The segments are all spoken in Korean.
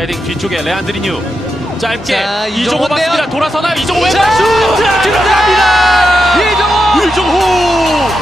헤딩 뒤쪽에 레안드리뉴 짧게 자, 이종호. 맞습니다. 돌아서나요? 이종호 왼발 자, 슛 자, 들어갑니다. 이종호! 이종호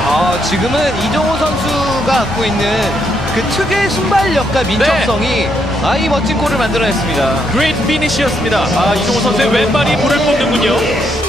아, 지금은 이종호 선수가 갖고 있는 그 특유의 순발력과 민첩성이 아, 이 멋진 골을 만들어냈습니다. great finish였습니다. 아 이종호 선수의 왼발이 불을 뿜는군요.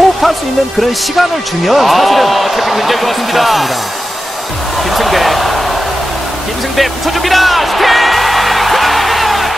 호흡할 수 있는 그런 시간을 주면 사실은 아, 태핑 굉장히 좋았습니다. 좋았습니다. 김승대. 김승대 붙여줍니다. 들어갑니다.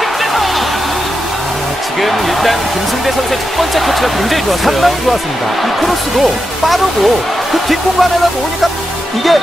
김재성! 아, 지금 일단 김승대 선수의 첫 번째 터치가 굉장히 좋았어요. 상당히 좋았습니다. 이 크로스도 빠르고 그 뒷공간에다 놓으니까 이게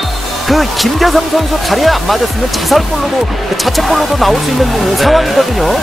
그 김재성 선수 다리에 안 맞았으면 자살골로도 자책골로도 나올 수 있는 그 상황이거든요.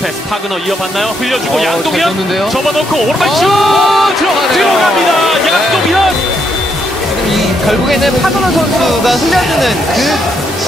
패스 파그너 이어봤나요? 흘려주고 어, 잘 양동현? 접어놓고 오른발 슛 어, 들어가네요. 들어갑니다. 네. 양동현 지금 이 결국에는 파그너 선수가 흘려주는 그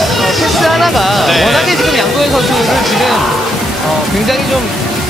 어, 패스 하나가 네. 워낙에 지금 양도현 선수를 지금 어, 굉장히 좀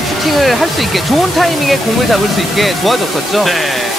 슈팅을 할 수 있게 좋은 타이밍에 공을 잡을 수 있게 도와줬었죠. 네.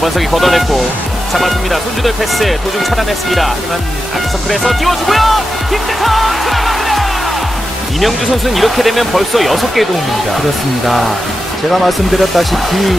오반석이 걷어냈고 잡아줍니다. 손주들 패스 도중 차단했습니다. 하지만 아크서클에서 띄워주고요. 김대성 들어갑니다. 이명주 선수는 이렇게 되면 벌써 6개의 도움입니다. 그렇습니다. 제가 말씀드렸다시피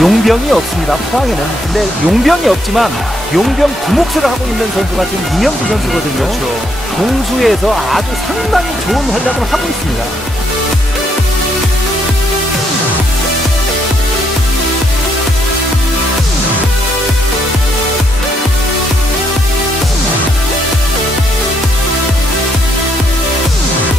용병이 없습니다. 포항에는. 근데 용병이 없지만 용병 두 몫을 하고 있는 선수가 지금 이명주 선수거든요. 그렇죠. 공수에서 아주 상당히 좋은 활약을 하고 있습니다.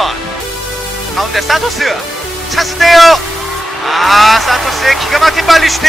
수원 가운데 산토스 찬스인데요 아 산토스의 기가 막힌 발리 슈팅.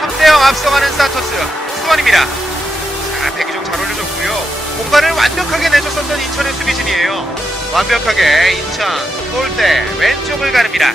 3대0 앞서가는 산토스. 수원입니다. 자 백이종 잘 올려줬고요. 공간을 완벽하게 내줬었던 인천의 수비진이에요. 완벽하게 인천 골대 왼쪽을 가릅니다